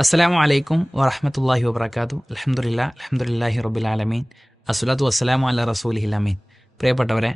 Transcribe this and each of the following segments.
അസ്സലാമു അലൈക്കും വറഹമത്തല്ലാഹി വബർക്കാത്തു അലഹമുല്ല അലഹമുല്ലാഹി റബുലാലമീൻ അസ്സലാത്തു വസ്സലാമു അല്ല റസൂലിഹിൽ അമീൻ. പ്രിയപ്പെട്ടവരെ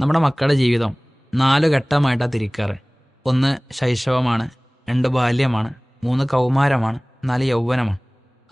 നമ്മുടെ മക്കളുടെ ജീവിതം നാല് ഘട്ടമായിട്ടാണ് തിരിക്കാറ്. ഒന്ന് ശൈശവമാണ് രണ്ട് ബാല്യമാണ് മൂന്ന് കൗമാരമാണ് നാല് യൗവനമാണ്.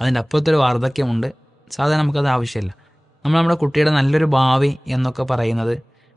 അതിന്റെ അപ്പുറത്തൊരു വാർദ്ധക്യമുണ്ട്. സാധാരണ നമുക്കത് ആവശ്യമില്ല. നമ്മൾ നമ്മുടെ കുട്ടിയുടെ നല്ലൊരു ഭാവി എന്നൊക്കെ പറയുന്നത്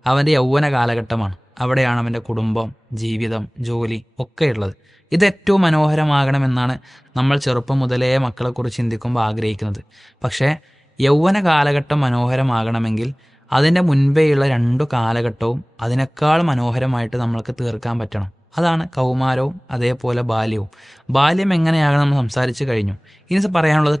അവന്റെ യൗവന കാലഘട്ടമാണ്. അവിടെയാണ് അവന്റെ കുടുംബം ജീവിതം ജോലി ഒക്കെ ഉള്ളത് ഇത് ഏറ്റവും മനോഹരമാകണമെന്നാണ് നമ്മൾ ചെറുപ്പം മുതലേ മക്കളെക്കുറിച്ച് ചിന്തിക്കുമ്പോൾ ആഗ്രഹിക്കുന്നത്. പക്ഷേ യൗവന കാലഘട്ടം മനോഹരമാകണമെങ്കിൽ അതിന്റെ മുൻപേയുള്ള രണ്ടു കാലഘട്ടവും അതിനേക്കാൾ മനോഹരമായിട്ട് നമ്മൾക്ക് തീർക്കാൻ പറ്റണം. അതാണ് കൗമാരവും അതേപോലെ ബാല്യവും. ബാല്യം എങ്ങനെയാകണം നമ്മൾ സംസാരിച്ചു കഴിഞ്ഞു. ഇനി പറയാനുള്ളത്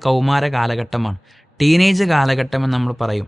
കൗമാര കാലഘട്ടമാണ്. ടീനേജ് കാലഘട്ടം എന്ന് നമ്മൾ പറയും.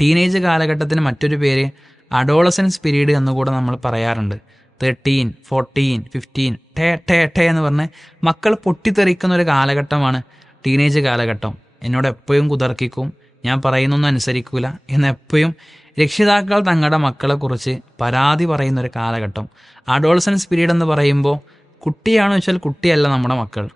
ടീനേജ് കാലഘട്ടത്തിന് മറ്റൊരു പേര് അഡോളസൻസ് പീരീഡ് എന്നുകൂടെ നമ്മൾ പറയാറുണ്ട്. തേർട്ടീൻ ഫോർട്ടീൻ ഫിഫ്റ്റീൻ ടേ ടേ ടേ എന്ന് പറഞ്ഞ് മക്കൾ പൊട്ടിത്തെറിക്കുന്ന ഒരു കാലഘട്ടമാണ് ടീനേജ് കാലഘട്ടം. എന്നോട് എപ്പോഴും കുതർക്കിക്കും ഞാൻ പറയുന്നൊന്നും അനുസരിക്കില്ല എന്ന് എപ്പോഴും രക്ഷിതാക്കൾ തങ്ങളുടെ മക്കളെക്കുറിച്ച് പരാതി പറയുന്ന ഒരു കാലഘട്ടം. അഡോൾസൻസ് പീരീഡ് എന്ന് പറയുമ്പോൾ കുട്ടിയാണോ വെച്ചാൽ കുട്ടിയല്ല നമ്മുടെ മക്കൾ.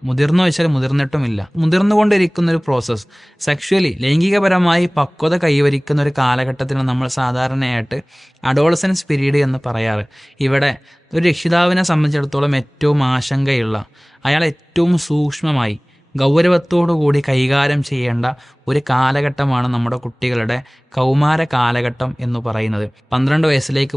മുതിർന്നു വെച്ചാൽ മുതിർന്നിട്ടുമില്ല. മുതിർന്നുകൊണ്ടിരിക്കുന്ന ഒരു പ്രോസസ്സ് സെക്ഷുവലി ലൈംഗികപരമായി പക്വത കൈവരിക്കുന്ന ഒരു കാലഘട്ടത്തിന് നമ്മൾ സാധാരണയായിട്ട് അഡോളസൻസ് പീരീഡ് എന്ന് പറയാറ്. ഇവിടെ ഒരു രക്ഷിതാവിനെ സംബന്ധിച്ചിടത്തോളം ഏറ്റവും ആശങ്കയുള്ള അയാൾ ഏറ്റവും സൂക്ഷ്മമായി ഗൗരവത്തോടുകൂടി കൈകാര്യം ചെയ്യേണ്ട ഒരു കാലഘട്ടമാണ് നമ്മുടെ കുട്ടികളുടെ കൗമാര കാലഘട്ടം എന്ന് പറയുന്നത്. പന്ത്രണ്ട് വയസ്സിലേക്ക്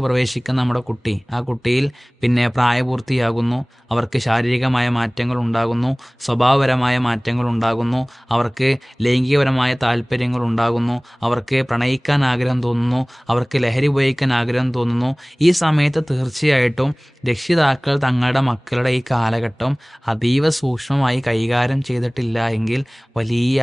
പ്രവേശിക്കുന്ന നമ്മുടെ കുട്ടി ആ കുട്ടിയിൽ പിന്നെ പ്രായപൂർത്തിയാകുന്നു. അവർക്ക് ശാരീരികമായ മാറ്റങ്ങൾ ഉണ്ടാകുന്നു സ്വഭാവപരമായ മാറ്റങ്ങൾ ഉണ്ടാകുന്നു അവർക്ക് ലൈംഗികപരമായ താല്പര്യങ്ങൾ ഉണ്ടാകുന്നു അവർക്ക് പ്രണയിക്കാൻ ആഗ്രഹം തോന്നുന്നു അവർക്ക് ലഹരി ഉപയോഗിക്കാൻ ആഗ്രഹം തോന്നുന്നു. ഈ സമയത്ത് തീർച്ചയായിട്ടും രക്ഷിതാക്കൾ തങ്ങളുടെ മക്കളുടെ ഈ കാലഘട്ടം അതീവ സൂക്ഷ്മമായി കൈകാര്യം ചെയ്തിട്ടില്ല എങ്കിൽ വലിയ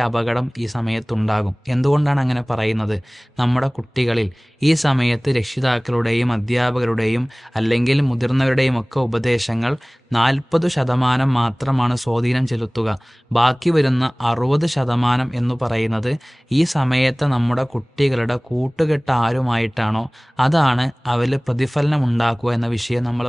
അപകടം ഈ സമയത്തുണ്ടാകും. എന്തുകൊണ്ടാണ് അങ്ങനെ പറയുന്നത്? നമ്മുടെ കുട്ടികളിൽ ഈ സമയത്ത് രക്ഷിതാക്കളുടെയും അധ്യാപകരുടെയും അല്ലെങ്കിൽ മുതിർന്നവരുടെയും ഒക്കെ ഉപദേശങ്ങൾ നാൽപ്പത് ശതമാനം മാത്രമാണ് സ്വാധീനം ചെലുത്തുക. ബാക്കി വരുന്ന അറുപത് ശതമാനം എന്ന് പറയുന്നത് ഈ സമയത്ത് നമ്മുടെ കുട്ടികളുടെ കൂട്ടുകെട്ട് ആരുമായിട്ടാണോ അതാണ് അവരിൽ പ്രതിഫലനം ഉണ്ടാക്കുക എന്ന വിഷയം നമ്മൾ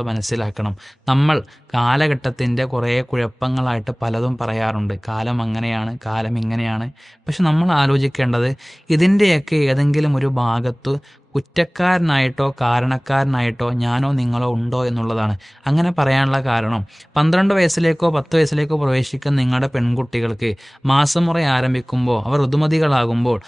മനസ്സിലാക്കണം. നമ്മൾ കാലഘട്ടത്തിന്റെ കുറേ കുഴപ്പങ്ങളായിട്ട് പലതും പറയാറുണ്ട്. കാലം അങ്ങനെയാണ് കാലം ഇങ്ങനെയാണ്. പക്ഷെ നമ്മൾ ആലോചിക്കേണ്ടത് ഇതിന്റെയൊക്കെ ഏതെങ്കിലും ഒരു ഭാഗത്ത് കുറ്റക്കാരനായിട്ടോ കാരണക്കാരനായിട്ടോ ഞാനോ നിങ്ങളോ ഉണ്ടോ എന്നുള്ളതാണ്. അങ്ങനെ പറയാനുള്ള കാരണം പന്ത്രണ്ട് വയസ്സിലേക്കോ പത്ത് വയസ്സിലേക്കോ പ്രവേശിക്കുന്ന നിങ്ങളുടെ പെൺകുട്ടികൾക്ക് മാസമുറ ആരംഭിക്കുമ്പോൾ അവർ ഋതുമതികളാകുമ്പോൾ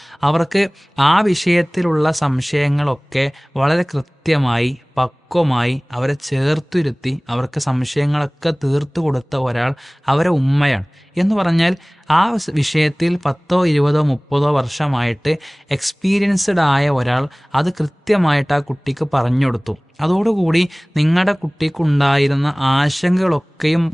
അവർക്ക് ആ വിഷയത്തിലുള്ള സംശയങ്ങളൊക്കെ വളരെ കൃത്യമായി പക്വമായി അവരെ ചേർത്തുരുത്തി അവർക്ക് സംശയങ്ങളൊക്കെ തീർത്തു കൊടുത്ത ഒരാൾ അവരെ ഉമ്മയാണ്. എന്ന് പറഞ്ഞാൽ ആ വിഷയത്തിൽ പത്തോ ഇരുപതോ മുപ്പതോ വർഷമായിട്ട് എക്സ്പീരിയൻസ്ഡ് ആയ ഒരാൾ അത് കൃത്യമായിട്ട് ആ കുട്ടിക്ക് പറഞ്ഞു കൊടുത്തു. അതോടുകൂടി നിങ്ങളുടെ കുട്ടിക്കുണ്ടായിരുന്ന ആശങ്കകളൊക്കെയും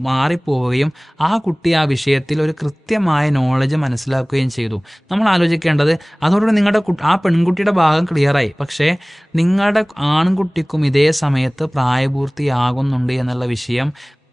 മാറിപ്പോവുകയും ആ കുട്ടി ആ വിഷയത്തിൽ ഒരു കൃത്യമായ നോളജ് മനസ്സിലാക്കുകയും ചെയ്തു. നമ്മൾ ആലോചിക്കേണ്ടത് അതോടുകൂടി നിങ്ങളുടെ ആ പെൺകുട്ടിയുടെ ഭാഗം ക്ലിയറായി പക്ഷേ നിങ്ങളുടെ ആൺകുട്ടിക്കും ഇതേ സമയത്ത് പ്രായപൂർത്തിയാകുന്നുണ്ട് എന്നുള്ള വിഷയം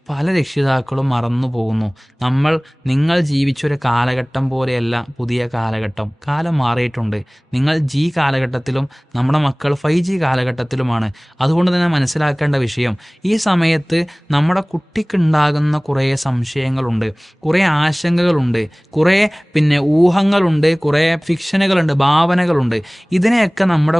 പല രക്ഷിതാക്കളും മറന്നു പോകുന്നു. നമ്മൾ നിങ്ങൾ ജീവിച്ചൊരു കാലഘട്ടം പോലെയല്ല പുതിയ കാലഘട്ടം. കാലം മാറിയിട്ടുണ്ട്. നിങ്ങൾ ജി കാലഘട്ടത്തിലും നമ്മുടെ മക്കൾ ഫൈവ് ജി കാലഘട്ടത്തിലുമാണ്. അതുകൊണ്ട് തന്നെ മനസ്സിലാക്കേണ്ട വിഷയം ഈ സമയത്ത് നമ്മുടെ കുട്ടിക്കുണ്ടാകുന്ന കുറേ സംശയങ്ങളുണ്ട് കുറേ ആശങ്കകളുണ്ട് കുറേ പിന്നെ ഊഹങ്ങളുണ്ട് കുറേ ഫിക്ഷനുകളുണ്ട് ഭാവനകളുണ്ട്. ഇതിനെയൊക്കെ നമ്മുടെ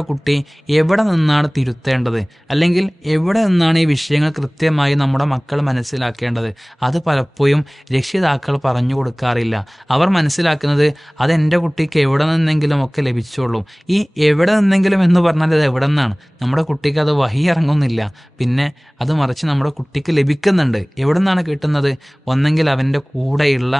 കുട്ടി എവിടെ നിന്നാണ് തിരുത്തേണ്ടത്? അല്ലെങ്കിൽ എവിടെ നിന്നാണ് ഈ വിഷയങ്ങൾ കൃത്യമായി നമ്മുടെ മക്കൾ മനസ്സിൽ മനസ്സിലാക്കേണ്ടത്. അത് പലപ്പോഴും രക്ഷിതാക്കൾ പറഞ്ഞു കൊടുക്കാറില്ല. അവർ മനസ്സിലാക്കുന്നത് അത് എന്റെ കുട്ടിക്ക് എവിടെ നിന്നെങ്കിലും ഒക്കെ ലഭിച്ചോളും. ഈ എവിടെ നിന്നെങ്കിലും എന്ന് പറഞ്ഞാൽ അത് എവിടെ നിന്നാണ്? നമ്മുടെ കുട്ടിക്ക് അത് വഹി ഇറങ്ങുന്നില്ല. പിന്നെ അത് മറിച്ച് നമ്മുടെ കുട്ടിക്ക് ലഭിക്കുന്നുണ്ട്. എവിടെ നിന്നാണ് കിട്ടുന്നത്? ഒന്നെങ്കിൽ അവന്റെ കൂടെയുള്ള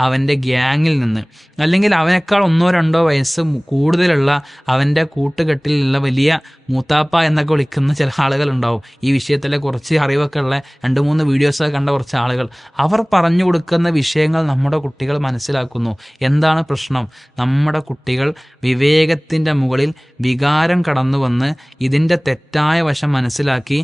അവന്റെ ഗ്യാങ്ങിൽ നിന്ന്. അല്ലെങ്കിൽ അവനേക്കാൾ ഒന്നോ രണ്ടോ വയസ്സ് കൂടുതലുള്ള അവന്റെ കൂട്ടുകെട്ടിലുള്ള വലിയ മൂത്താപ്പ എന്നൊക്കെ വിളിക്കുന്ന ചില ആളുകളുണ്ടാവും. ഈ വിഷയത്തിലെ കുറച്ച് അറിവൊക്കെ ഉള്ള രണ്ട് മൂന്ന് വീഡിയോസ് കണ്ട കുറച്ച് ആളുകൾ അവർ പറഞ്ഞു കൊടുക്കുന്ന വിഷയങ്ങൾ നമ്മുടെ കുട്ടികൾ മനസ്സിലാക്കുന്നു. എന്താണ് പ്രശ്നം? നമ്മുടെ കുട്ടികൾ വിവേകത്തിന്റെ മുകളിൽ വികാരം കടന്നു വന്ന് ഇതിന്റെ തെറ്റായ വശം മനസ്സിലാക്കി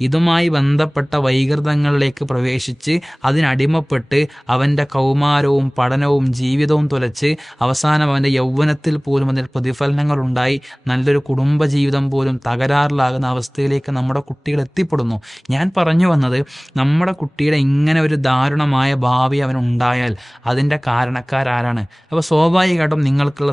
ഇതുമായി ബന്ധപ്പെട്ട വൈകൃതങ്ങളിലേക്ക് പ്രവേശിച്ച് അതിനടിമപ്പെട്ട് അവന്റെ കൗമാരവും പഠനവും ജീവിതവും തുലച്ച് അവസാനം അവന്റെ യൗവനത്തിൽ പോലും അതിൽ പ്രതിഫലനങ്ങൾ ഉണ്ടായി നല്ലൊരു കുടുംബജീവിതം പോലും തകരാറിലാകുന്ന അവസ്ഥയിലേക്ക് നമ്മുടെ കുട്ടികൾ എത്തിപ്പെടുന്നു. ഞാൻ പറഞ്ഞു വന്നത് നമ്മുടെ കുട്ടിയുടെ കുട്ടിയുടെ ഇങ്ങനെ ഒരു ദാരുണമായ ഭാവി അവനുണ്ടായാൽ അതിന്റെ കാരണക്കാരാരാണ്. അപ്പോൾ സ്വാഭാവികമായിട്ടും നിങ്ങൾക്കുള്ള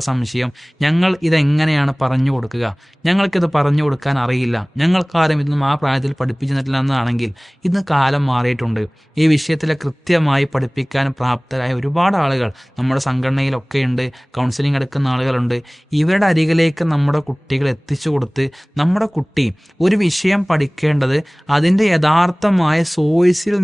സംശയം ഞങ്ങൾ ഇതെങ്ങനെയാണ് പറഞ്ഞു കൊടുക്കുക? ഞങ്ങൾക്കിത് പറഞ്ഞു കൊടുക്കാൻ അറിയില്ല. ഞങ്ങൾക്കാരും ഇതൊന്നും ആ പ്രായത്തിൽ പഠിപ്പിച്ചു തന്നിട്ടില്ല എന്നാണെങ്കിൽ ഇന്ന് കാലം മാറിയിട്ടുണ്ട്. ഈ വിഷയത്തിലെ കൃത്യമായി പഠിപ്പിക്കാൻ പ്രാപ്തരായ ഒരുപാട് ആളുകൾ നമ്മുടെ സംഘടനയിലൊക്കെ ഉണ്ട് കൗൺസിലിംഗ് എടുക്കുന്ന ആളുകളുണ്ട്. ഇവരുടെ അരികിലേക്ക് നമ്മുടെ കുട്ടികൾ എത്തിച്ചു കൊടുത്ത് നമ്മുടെ കുട്ടി ഒരു വിഷയം പഠിക്കേണ്ടത് അതിന്റെ യഥാർത്ഥമായ സോഴ്സിൽ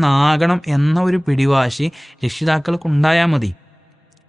നിന്നാകണം എന്ന ഒരു പിടിവാശി രക്ഷിതാക്കൾക്ക് ഉണ്ടായാൽ മതി.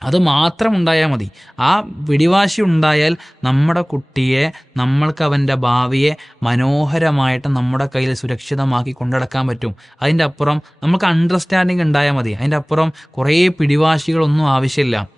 അത് മാത്രം ഉണ്ടായാൽ മതി. ആ പിടിവാശി ഉണ്ടായാൽ നമ്മുടെ കുട്ടിയെ നമ്മൾക്ക് അവന്റെ ഭാവിയെ മനോഹരമായിട്ട് നമ്മുടെ കയ്യിൽ സുരക്ഷിതമാക്കി കൊണ്ടുനടക്കാൻ പറ്റും. അതിന്റെ അപ്പുറം നമുക്ക് അണ്ടർസ്റ്റാൻഡിങ് ഉണ്ടായാൽ മതി. അതിന്റെ അപ്പുറം കുറേ പിടിവാശികളൊന്നും ആവശ്യമില്ല.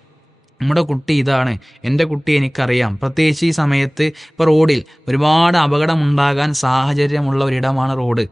നമ്മുടെ കുട്ടി ഇതാണ്. എന്റെ കുട്ടി എനിക്കറിയാം. പ്രത്യേകിച്ച് ഈ സമയത്ത് ഇപ്പോൾ റോഡിൽ ഒരുപാട് അപകടമുണ്ടാകാൻ സാഹചര്യമുള്ള ഒരിടമാണ് റോഡ്.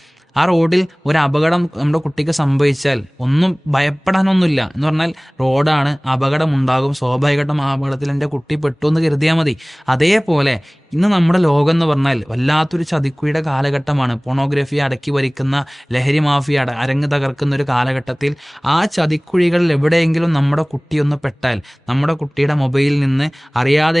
ആ റോഡിൽ ഒരു അപകടം നമ്മുടെ കുട്ടിക്ക് സംഭവിച്ചാൽ ഒന്നും ഭയപ്പെടാനൊന്നുമില്ല. എന്ന് പറഞ്ഞാൽ റോഡാണ് അപകടം ഉണ്ടാകും സ്വാഭാവികമായിട്ടും ആ അപകടത്തിൽ എന്റെ കുട്ടി പെട്ടു എന്ന് കരുതിയാൽ മതി. അതേപോലെ ഇന്ന് നമ്മുടെ ലോകം എന്ന് പറഞ്ഞാൽ വല്ലാത്തൊരു ചതിക്കുഴിയുടെ കാലഘട്ടമാണ്. പോണോഗ്രഫി അടക്കി ഭരിക്കുന്ന ലഹരി മാഫിയ അരങ്ങ് തകർക്കുന്ന ഒരു കാലഘട്ടത്തിൽ ആ ചതിക്കുഴികളിൽ എവിടെയെങ്കിലും നമ്മുടെ കുട്ടി ഒന്ന് പെട്ടാൽ നമ്മുടെ കുട്ടിയുടെ മൊബൈലിൽ നിന്ന് അറിയാതെ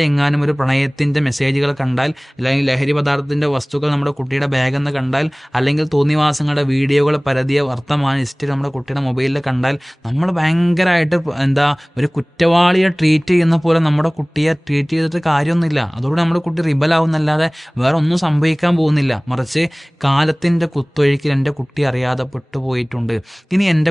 എങ്ങാനും ഒരു പ്രണയത്തിന്റെ മെസ്സേജുകൾ കണ്ടാൽ അല്ലെങ്കിൽ ലഹരി പദാർത്ഥത്തിന്റെ വസ്തുക്കൾ നമ്മുടെ കുട്ടിയുടെ ബാഗെന്ന് കണ്ടാൽ അല്ലെങ്കിൽ തോന്നിവാസങ്ങളുടെ വീഡിയോകൾ പരതിയ വർത്തമാന ഹിസ്റ്ററി നമ്മുടെ കുട്ടിയുടെ മൊബൈലിൽ കണ്ടാൽ നമ്മൾ ഭയങ്കരമായിട്ട് എന്താ ഒരു കുറ്റവാളിയെ ട്രീറ്റ് ചെയ്യുന്ന പോലെ നമ്മുടെ കുട്ടിയെ ട്രീറ്റ് ചെയ്തിട്ട് കാര്യമൊന്നുമില്ല. അതുകൊണ്ട് നമ്മുടെ കുട്ടി റിബലാവുന്നല്ലാതെ വേറെ ഒന്നും സംഭവിക്കാൻ പോകുന്നില്ല. മറിച്ച് കാലത്തിന്റെ കുത്തൊഴുക്കിൽ എന്റെ കുട്ടി അറിയാതെ പെട്ടുപോയിട്ടുണ്ട് ഇനി എന്റെ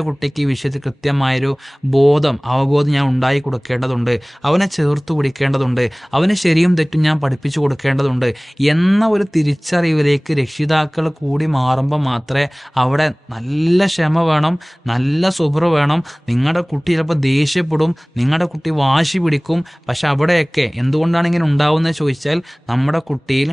കുട്ടിക്ക് ഈ വിഷയത്തിൽ കൃത്യമായൊരു ബോധം അവബോധം ഞാൻ ഉണ്ടായി കൊടുക്കേണ്ടതുണ്ട്. അവനെ ചേർത്ത് പിടിക്കേണ്ടതുണ്ട്. അവന് ശരിയും തെറ്റും ഞാൻ പഠിപ്പിച്ചു കൊടുക്കേണ്ടതുണ്ട് എന്ന ഒരു തിരിച്ചറിവിലേക്ക് രക്ഷിതാക്കൾ കൂടി മാറുമ്പോൾ മാത്രമേ അവിടെ നല്ല ക്ഷമ വേണം നല്ല സുബ്ര വേണം. നിങ്ങളുടെ കുട്ടി ചിലപ്പോൾ ദേഷ്യപ്പെടും നിങ്ങളുടെ കുട്ടി വാശി പിടിക്കും. പക്ഷെ അവിടെയൊക്കെ എന്തുകൊണ്ടാണ് ഇങ്ങനെ ഉണ്ടാവുന്നത് ചോദിച്ചാൽ നമ്മുടെ കുട്ടിയിൽ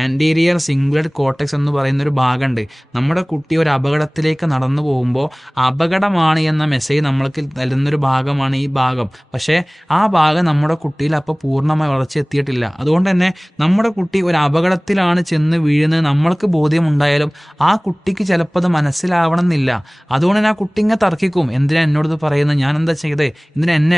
ആന്റീരിയർ സിംഗ്ലഡ് കോട്ടക്സ് എന്ന് പറയുന്ന ഒരു ഭാഗമുണ്ട്. നമ്മുടെ കുട്ടി ഒരു അപകടത്തിലേക്ക് നടന്നു പോകുമ്പോൾ അപകടമാണ് എന്ന മെസ്സേജ് നമ്മൾക്ക് തരുന്നൊരു ഭാഗമാണ് ഈ ഭാഗം. പക്ഷേ ആ ഭാഗം നമ്മുടെ കുട്ടിയിൽ അപ്പോൾ പൂർണമായി വളർച്ച എത്തിയിട്ടില്ല. അതുകൊണ്ട് തന്നെ നമ്മുടെ കുട്ടി ഒരു അപകടത്തിലാണ് ചെന്ന് വീഴുന്നത് നമ്മൾക്ക് ബോധ്യമുണ്ടായാലും ആ കുട്ടിക്ക് ചിലപ്പോൾ അത് മനസ്സിലാവണം എന്നില്ല അതുകൊണ്ട് തന്നെ ആ കുട്ടി ഇങ്ങനെ തർക്കിക്കും. എന്തിനാ എന്നോട് പറയുന്നത്? ഞാൻ എന്താ ചെയ്തേ? എന്തിനാ എന്നെ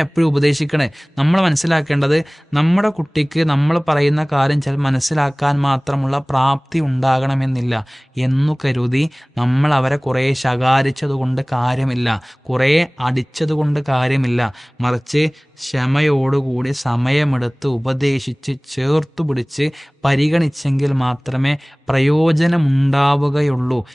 എപ്പോഴും ഉപദേശിക്കണേ? നമ്മൾ മനസ്സിലാക്കേണ്ടത് നമ്മുടെ കുട്ടിക്ക് നമ്മൾ പറയുന്ന കാര്യം ചില മനസ്സിലാക്കാൻ മാത്രമുള്ള പ്രാപ്തി ഉണ്ടാകണമെന്നില്ല എന്നു കരുതി നമ്മൾ അവരെ കുറേ ശകാരിച്ചതുകൊണ്ട് കാര്യമില്ല കുറേ അടിച്ചതുകൊണ്ട് കാര്യമില്ല. മറിച്ച് ക്ഷമയോടുകൂടി സമയമെടുത്ത് ഉപദേശിച്ച് ചേർത്തു പിടിച്ച് പരിഗണിച്ചെങ്കിൽ മാത്രമേ പ്രയോജനമുണ്ടാവുകയുള്ളൂ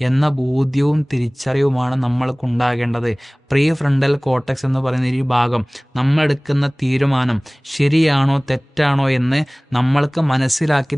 എന്ന ബോധ്യവും തിരിച്ചറിവുമാണ് നമ്മൾക്കുണ്ടാകേണ്ടത്. പ്രീ ഫ്രണ്ടൽ കോട്ടക്സ് എന്ന് പറയുന്ന ഈ ഭാഗം നമ്മൾ എടുക്കുന്ന തീരുമാനം ശരിയാണോ തെറ്റാണോ എന്ന് നമ്മൾക്ക് മനസ്സിലാക്കി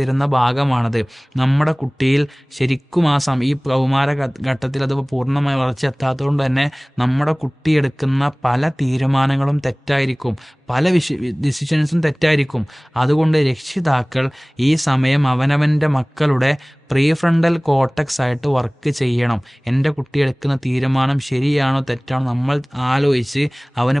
തരുന്ന ഭാഗമാണത്. നമ്മുടെ കുട്ടിയിൽ ശരിക്കും ആ സം ഈ കൗമാര ഘട്ടത്തിൽ അത് പൂർണമായി വളർച്ച എത്താത്തതുകൊണ്ട് തന്നെ നമ്മുടെ കുട്ടി എടുക്കുന്ന പല തീരുമാനങ്ങളും തെറ്റായിരിക്കും. പല വിഷ ഡിസിഷൻസും തെറ്റായിരിക്കും. അതുകൊണ്ട് രക്ഷിതാക്കൾ ഈ സമയം അവനവന്റെ മക്കളുടെ പ്രീ ഫ്രണ്ടൽ കോട്ടക്സ് ആയിട്ട് വർക്ക് ചെയ്യണം. എന്റെ കുട്ടി എടുക്കുന്ന തീരുമാനം ശരിയാണോ തെറ്റാണോ നമ്മൾ ആലോചിച്ച് അവന്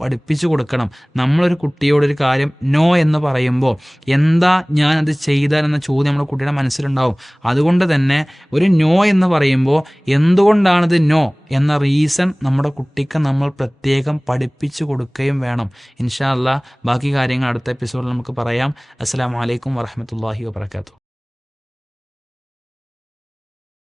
പഠിപ്പിച്ചു കൊടുക്കണം. നമ്മളൊരു കുട്ടിയോടൊരു കാര്യം നോ എന്ന് പറയുമ്പോൾ എന്താ ഞാൻ അത് ചെയ്താൽ എന്ന ചോദ്യം നമ്മുടെ കുട്ടിയുടെ മനസ്സിലുണ്ടാവും. അതുകൊണ്ട് തന്നെ ഒരു നോ എന്ന് പറയുമ്പോൾ എന്തുകൊണ്ടാണത് നോ എന്ന റീസൺ നമ്മുടെ കുട്ടിക്ക് നമ്മൾ പ്രത്യേകം പഠിപ്പിച്ചു കൊടുക്കുകയും വേണം. ഇൻഷാല്ല ബാക്കി കാര്യങ്ങൾ അടുത്ത എപ്പിസോഡിൽ നമുക്ക് പറയാം. അസ്സാം വലൈക്കും വറഹമത്തല്ലാഹി വാബർക്കാത്തു